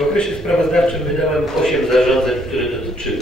W okresie sprawozdawczym wydałem 8 zarządzeń, które dotyczyły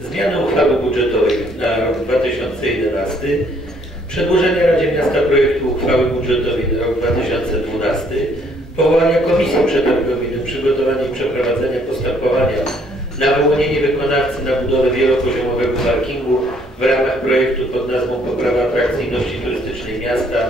zmiany uchwały budżetowej na rok 2011, przedłożenia Radzie Miasta projektu uchwały budżetowej na rok 2012, powołania Komisji Przetargowej do przygotowania i przeprowadzenia postępowania na wyłonienie wykonawcy na budowę wielopoziomowego parkingu w ramach projektu pod nazwą Poprawa atrakcyjności turystycznej miasta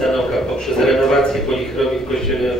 Sanoka poprzez renowację polichromii w kościele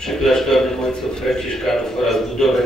przy klasztornym Ojców Franciszkanów oraz budowę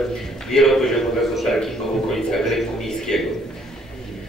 wielopoziomowego parkingu w okolicach Rynku Miejskiego.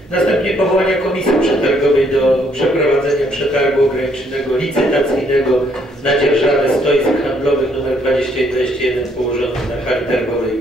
Następnie powołania Komisji Przetargowej do przeprowadzenia przetargu ograniczonego licytacyjnego na dzierżawę stoisk handlowych nr 20 i 21 położonych na hali targowej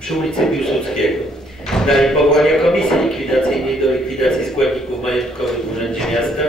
przy ulicy Piłsudskiego. Dalej powołania Komisji Likwidacyjnej do likwidacji składników majątkowych w Urzędzie Miasta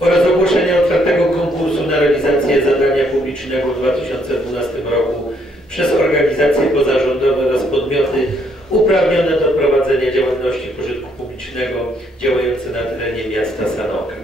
oraz ogłoszenia otwartego konkursu na realizację zadania publicznego w 2012 roku przez organizacje pozarządowe oraz podmioty uprawnione do prowadzenia działalności pożytku publicznego działające na terenie miasta Sanoka.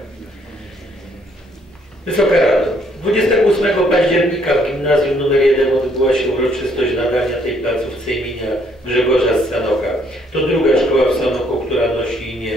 Wysoka Rado, 28 października w gimnazjum nr 1 odbyła się uroczystość nadania tej placówce imienia Grzegorza z Sanoka. To druga szkoła w Sanoku, która nosi imię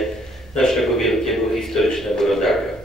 naszego wielkiego historycznego rodaka.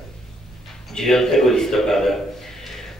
9 listopada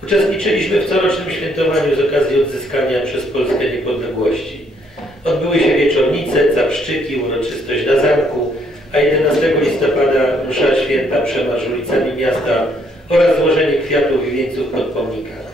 uczestniczyliśmy w corocznym świętowaniu z okazji odzyskania przez Polskę niepodległości. Odbyły się wieczornice, zapszczyki, uroczystość na zamku, a 11 listopada msza święta przemarsz ulicami miasta oraz złożenie kwiatów i wieńców pod pomnikami.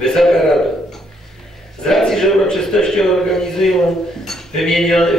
Wysoka Rado, z racji, że uroczystości organizują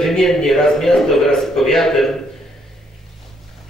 wymiennie raz miasto wraz z powiatem,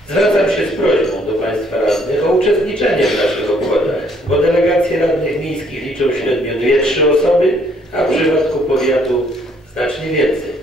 zwracam się z prośbą do Państwa radnych o uczestniczenie w naszych obchodach, bo delegacje radnych miejskich liczą średnio 2-3 osoby, a w przypadku powiatu znacznie więcej.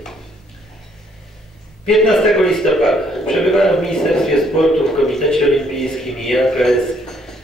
15 listopada przebywałem w Ministerstwie Sportu, w Komitecie Olimpijskim i AKS.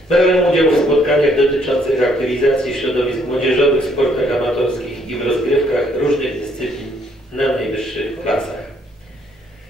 Brałem udział w spotkaniach dotyczących aktywizacji środowisk młodzieżowych w sportach amatorskich i w rozgrywkach różnych dyscyplin na najwyższych klasach.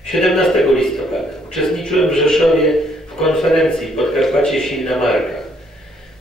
17 listopada uczestniczyłem w Rzeszowie w konferencji Podkarpacie Silna Marka,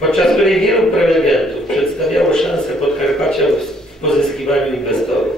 podczas której wielu prelegentów przedstawiało szanse Podkarpacia w pozyskiwaniu inwestorów.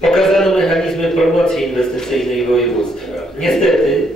Pokazano mechanizmy promocji inwestycyjnej województwa. Niestety,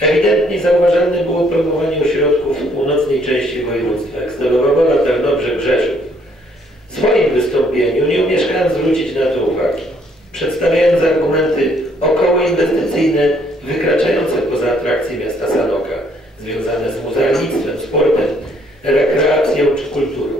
ewidentnie zauważalne było promowanie ośrodków w północnej części województwa, jak Stalowa Tarnobrzeg, Rzeszów. W swoim wystąpieniu nie umieszkałem zwrócić na to uwagi, przedstawiając argumenty okołoinwestycyjne wykraczające poza atrakcje miasta Sanoka, związane z muzealnictwem, sportem, rekreacją czy kulturą.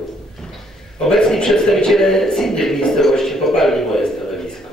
Obecni przedstawiciele z innych miejscowości poparli moje stanowisko.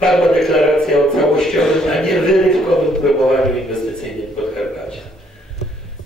Padła deklaracja o całościowym, a nie wyrywkowym promowaniu inwestycyjnym Podkarpacia.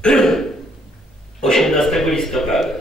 18 listopada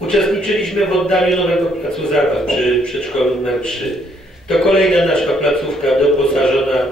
uczestniczyliśmy w oddaniu nowego placu zabaw przy przedszkolu nr 3. To kolejna nasza placówka doposażona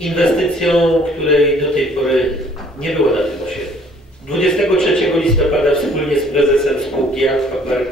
inwestycją, której do tej pory nie było na tym osiedlu. 23 listopada wspólnie z prezesem spółki Aquapark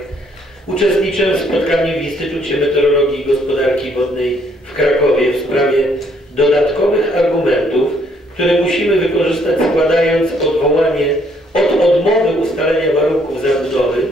uczestniczyłem w spotkaniu w Instytucie Meteorologii i Gospodarki Wodnej w Krakowie w sprawie dodatkowych argumentów, które musimy wykorzystać składając odwołanie od odmowy ustalenia warunków zabudowy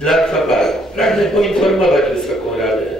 dla akwaparku. Pragnę poinformować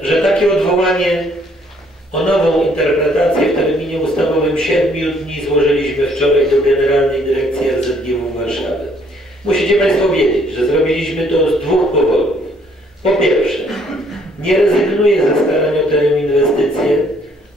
że takie odwołanie o nową interpretację w terminie ustawowym 7 dni złożyliśmy wczoraj do Generalnej Dyrekcji RZGW Warszawy. Musicie Państwo wiedzieć, że zrobiliśmy to z dwóch powodów. Po pierwsze, nie rezygnuję ze starań o tę inwestycję.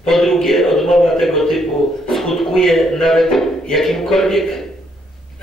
Po drugie, odmowa tego typu skutkuje nawet jakimkolwiek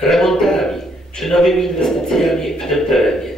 remontami czy nowymi inwestycjami w tym terenie.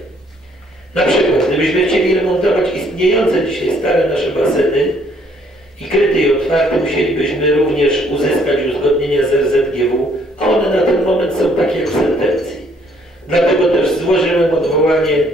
Na przykład, gdybyśmy chcieli remontować istniejące dzisiaj stare nasze baseny i kryte i otwarte, musielibyśmy również uzyskać uzgodnienia z RZGW, a one na ten moment są takie jak w sentencji. Dlatego też złożyłem odwołanie,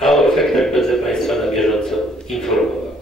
a o efektach będę Państwa na bieżąco informował.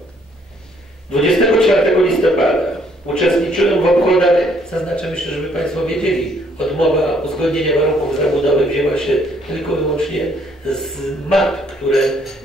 24 listopada uczestniczyłem w obchodach, zaznaczam jeszcze, żeby Państwo wiedzieli, odmowa uzgodnienia warunków zabudowy wzięła się tylko i wyłącznie z map, które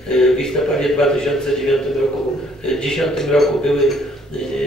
y, w listopadzie 2009 roku, 10 y, roku były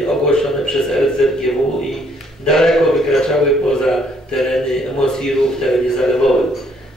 y, ogłoszone przez RZGW i daleko wykraczały poza tereny Mosiru w terenie zalewowym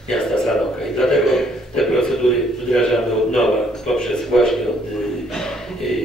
miasta Sanoka i dlatego te procedury wdrażamy od nowa. poprzez właśnie od,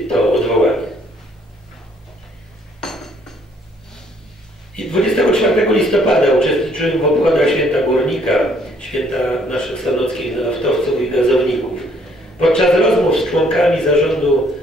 to odwołanie. I 24 listopada uczestniczyłem w obchodach święta górnika, święta naszych sanockich naftowców i gazowników. Podczas rozmów z członkami zarządu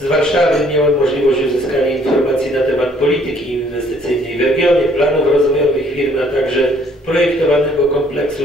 z Warszawy miałem możliwość uzyskania informacji na temat polityki inwestycyjnej w regionie, planów rozwojowych firm, a także projektowanego kompleksu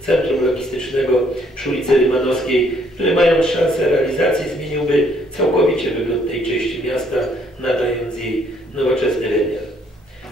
centrum logistycznego przy ulicy Rymanowskiej, który mając szansę realizacji zmieniłby całkowicie wygląd tej części miasta, nadając jej nowoczesny wymiar.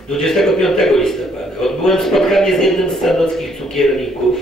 25 listopada odbyłem spotkanie z jednym z stanockich cukierników,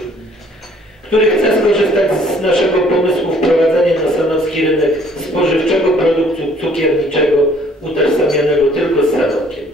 który chce skorzystać z naszego pomysłu wprowadzenia na sanocki rynek spożywczego produktu cukierniczego utożsamianego tylko z Sanokiem.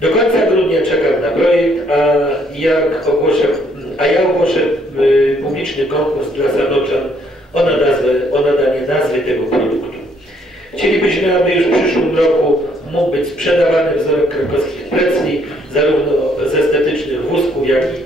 Do końca grudnia czekam na projekt, a, jak ogłoszę, a ja ogłoszę y, publiczny konkurs dla Sanoczan o, o nadanie nazwy tego produktu. Chcielibyśmy, aby już w przyszłym roku mógł być sprzedawany wzorek krakowskich precli, zarówno z estetycznych wózków, jak i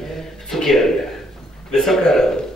w cukierniach. Wysoka Rado.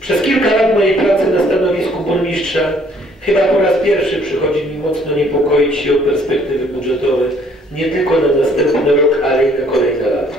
Przez kilka lat mojej pracy na stanowisku burmistrza chyba po raz pierwszy przychodzi mi mocno niepokoić się o perspektywy budżetowe nie tylko na następny rok, ale i na kolejne lata.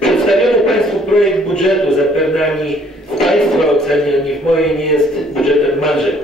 Przedstawiony Państwu projekt budżetu zapewne ani w Państwa ocenie, ani w mojej nie jest budżetem marzeń.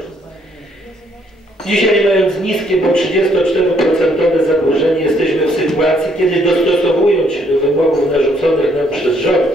Dzisiaj mając niskie, bo 34% zadłużenie, jesteśmy w sytuacji, kiedy dostosowując się do wymogów narzuconych nam przez rząd,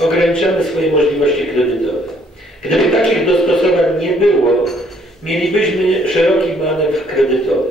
ograniczamy swoje możliwości kredytowe. Gdyby takich dostosowań nie było, mielibyśmy szeroki manewr kredytowy.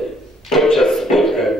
Podczas spotkań,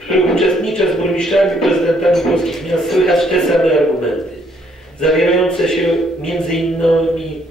w których uczestniczę z burmistrzami, prezydentami polskich miast, słychać te same argumenty, zawierające się między innymi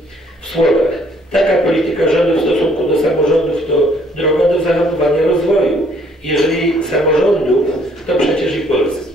w słowach Taka polityka rządu w stosunku do samorządów to droga do zahamowania rozwoju. Jeżeli samorządów, to przecież i Polski.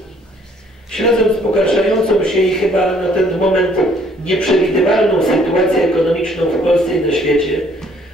Śledząc pogarszającą się i chyba na ten moment nieprzewidywalną sytuację ekonomiczną w Polsce i na świecie,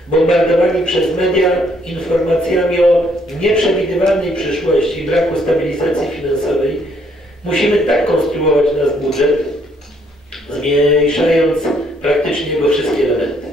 bombardowani przez media informacjami o nieprzewidywalnej przyszłości i braku stabilizacji finansowej, musimy tak konstruować nasz budżet, zmniejszając praktycznie jego wszystkie elementy.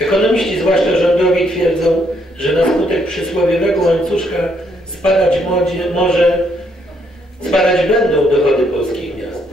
Ekonomiści, zwłaszcza rządowi, twierdzą, że na skutek przysłowiowego łańcuszka spadać może, spadać będą dochody polskich miast,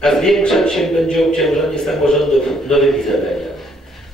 a zwiększać się będzie obciążenie samorządów nowymi zadaniami.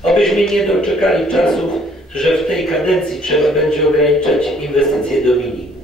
Obyśmy nie doczekali czasów, że w tej kadencji trzeba będzie ograniczać inwestycje do minimum.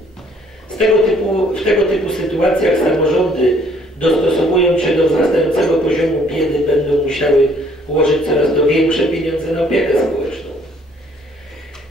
Z tego typu, w tego typu sytuacjach samorządy dostosowując się do wzrastającego poziomu biedy będą musiały ułożyć coraz to większe pieniądze na opiekę społeczną.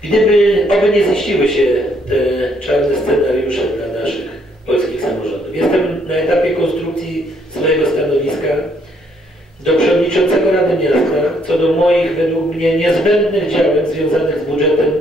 Gdyby oby nie ziściły się te czarne scenariusze dla naszych polskich samorządów. Jestem na etapie konstrukcji swojego stanowiska do przewodniczącego Rady Miasta co do moich według mnie niezbędnych działań związanych z budżetem,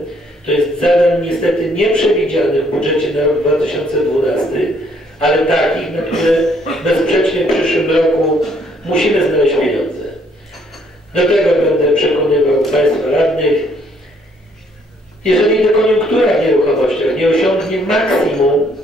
to jest zadań niestety nieprzewidzianych w budżecie na rok 2012, ale takich, na które bezsprzecznie w przyszłym roku musimy znaleźć pieniądze. Do tego będę przekonywał Państwa radnych. Jeżeli dekoniunktura w nieruchomościach nie osiągnie maksimum,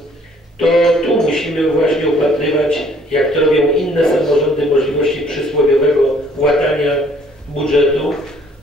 to tu musimy właśnie upatrywać, jak to robią inne samorządy, możliwości przysłowiowego łatania budżetu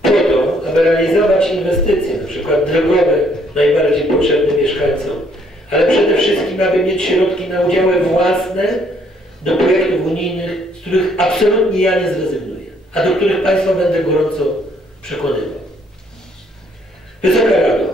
po to, aby realizować inwestycje, na przykład drogowe, najbardziej potrzebne mieszkańcom, ale przede wszystkim, aby mieć środki na udziały własne do projektów unijnych, z których absolutnie ja nie zrezygnuję a do których Państwa będę gorąco przekonywał. Wysoka Rado,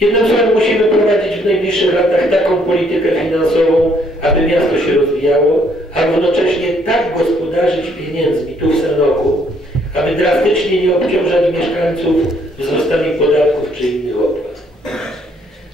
jednym słowem musimy prowadzić w najbliższych latach taką politykę finansową, aby miasto się rozwijało, a równocześnie tak gospodarzyć pieniędzmi tu w Sanoku, aby drastycznie nie obciążać mieszkańców wzrostami podatków czy innych opłat.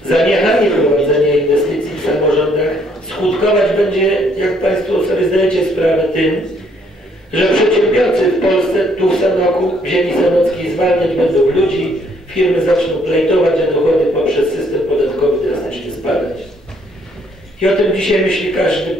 Zaniechanie prowadzenia inwestycji w samorządach skutkować będzie, jak Państwo sobie zdajecie sprawę, tym, że przedsiębiorcy w Polsce, tu w Sanoku, w ziemi sanockiej zwalniać będą ludzi, firmy zaczną plejtować, a dochody poprzez system podatkowy drastycznie spadać. I o tym dzisiaj myśli każdy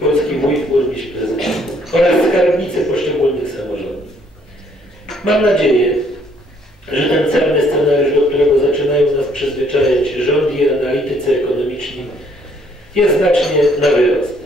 polski wójt, burmistrz, prezydent oraz skarbnicy poszczególnych samorządów. Mam nadzieję, że ten celny scenariusz, do którego zaczynają nas przyzwyczajać rząd i analitycy ekonomiczni, jest znacznie na wyrost.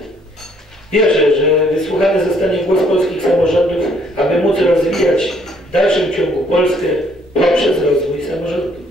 Wierzę, że wysłuchany zostanie głos polskich samorządów, aby móc rozwijać w dalszym ciągu Polskę rozwój samorządów.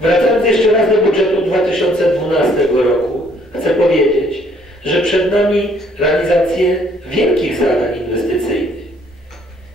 Wracając jeszcze raz do budżetu 2012 roku, chcę powiedzieć, że przed nami realizacje wielkich zadań inwestycyjnych.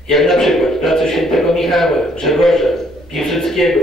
Jak na przykład Placu Świętego Michała, Grzegorza, Piłsudskiego,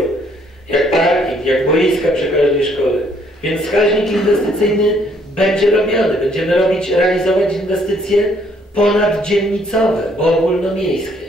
jak parking, jak boiska przy każdej szkole. Więc wskaźnik inwestycyjny będzie robiony. Będziemy robić, realizować inwestycje ponaddzielnicowe, bo ogólnomiejskie.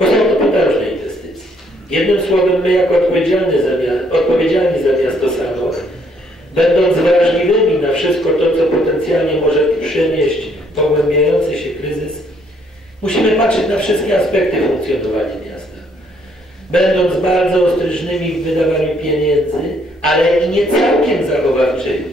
Bo są to potężne inwestycje. Jednym słowem, my jako odpowiedzialni za, odpowiedzialni za miasto Samo, będąc wrażliwymi na wszystko to, co potencjalnie może przynieść pogłębiający się kryzys, musimy patrzeć na wszystkie aspekty funkcjonowania miasta. Będąc bardzo ostrożnymi w wydawaniu pieniędzy, ale i nie całkiem zachowawczymi.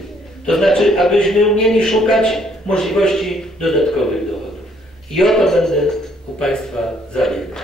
To znaczy, abyśmy umieli szukać możliwości dodatkowych dochodów. I o to będę u Państwa zabiegał.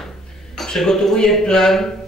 Przygotowuję plan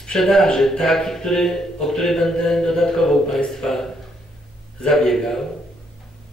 sprzedaży, taki, który, o który będę dodatkowo u Państwa zabiegał.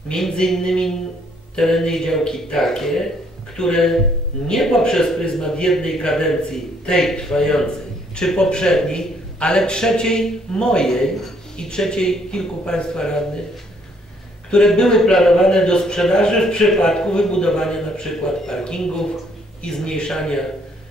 Między innymi tereny i działki takie, które nie poprzez pryzmat jednej kadencji, tej trwającej, czy poprzedniej, ale trzeciej mojej i trzeciej kilku Państwa radnych, które były planowane do sprzedaży w przypadku wybudowania na przykład parkingów i zmniejszania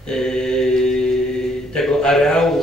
yy, tego areału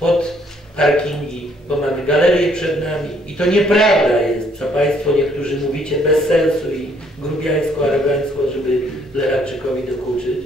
pod parkingi, bo mamy galerię przed nami i to nieprawda jest, co Państwo niektórzy mówicie bez sensu i grubiańsko, arogancko, żeby Lechaczykowi dokuczyć,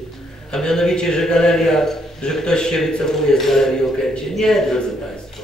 a mianowicie, że galeria, że ktoś się wycofuje z galerii Okęcie. Nie, drodzy Państwo.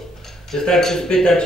Wystarczy spytać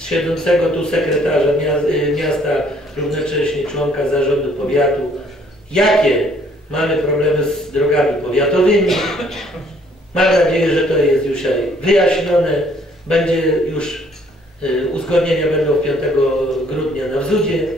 siedzącego tu sekretarza y, miasta, równocześnie członka zarządu powiatu, jakie mamy problemy z drogami powiatowymi. Mam nadzieję, że to jest już wyjaśnione. Będzie już y, uzgodnienia będą 5 grudnia na wzudzie.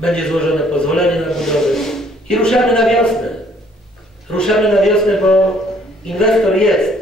Będzie złożone pozwolenie na budowę i ruszamy na wiosnę. Ruszamy na wiosnę, bo inwestor jest.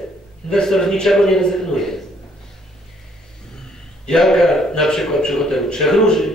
Inwestor z niczego nie rezygnuje. Działka na przykład przy hotelu Trzech Róży.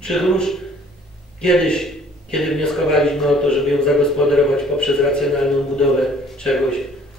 Trzech Róż kiedyś, kiedy wnioskowaliśmy o to, żeby ją zagospodarować poprzez racjonalną budowę czegoś,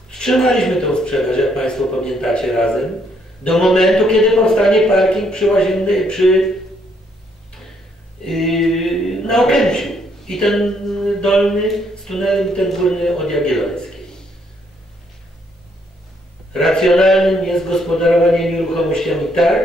wstrzymaliśmy tą sprzedaż, jak Państwo pamiętacie razem, do momentu, kiedy powstanie parking przy łazienny, przy yy, na Okęciu. I ten dolny z tunelem ten górny od Jagiellońskiej. Racjonalnym jest gospodarowanie nieruchomościami tak,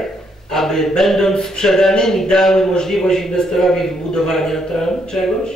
aby będąc sprzedanymi dały możliwość inwestorowi wybudowania tam czegoś,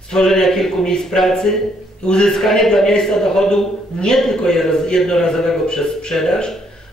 stworzenia kilku miejsc pracy i uzyskania dla miejsca dochodu nie tylko jednorazowego przez sprzedaż,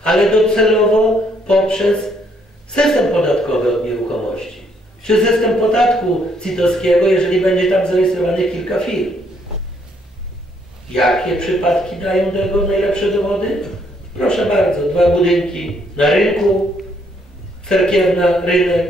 ale docelowo poprzez system podatkowy od nieruchomości, czy system podatku CIT-owskiego, jeżeli będzie tam zarejestrowanych kilka firm. Jakie przypadki dają tego najlepsze dowody? Proszę bardzo, dwa budynki na rynku, cerkiewna, rynek,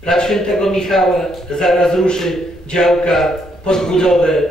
Plac Świętego Michała, zaraz ruszy działka pod budowę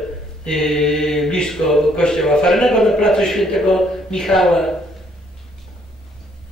blisko kościoła Farnego na Placu Świętego Michała.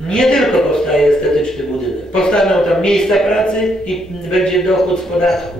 Nie tylko powstaje estetyczny budynek, powstaną tam miejsca pracy i będzie dochód z podatku.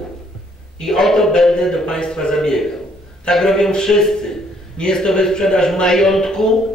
I o to będę do Państwa zabiegał. Tak robią wszyscy. Nie jest to wyprzedaż majątku,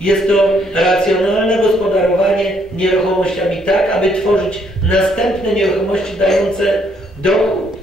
jest to racjonalne gospodarowanie nieruchomościami tak, aby tworzyć następne nieruchomości dające dochód.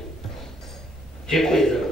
Dziękuję za uwagę.